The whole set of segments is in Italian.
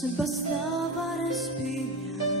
se bastava respirare,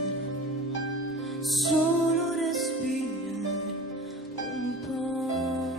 solo respirare un po'.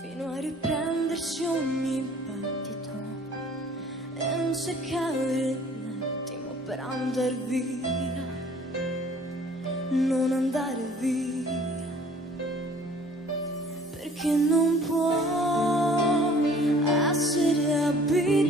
Fino a riprendersi ogni battito e non si cadere un attimo per andar via, non andare via, perché non puoi. lui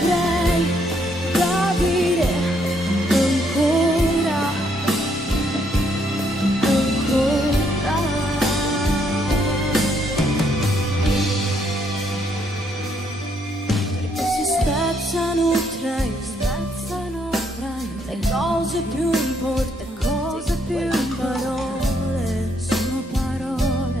cosa più importa, cosa più parole, sono parole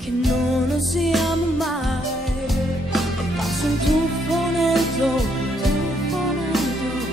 che non usiamo mai. E passo un tuffo nel tuffo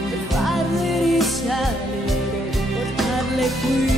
per farle risalire, portarle qui.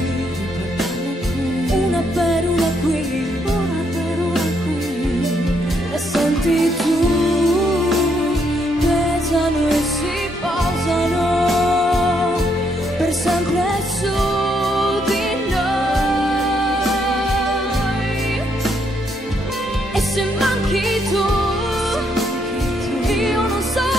so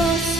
paso.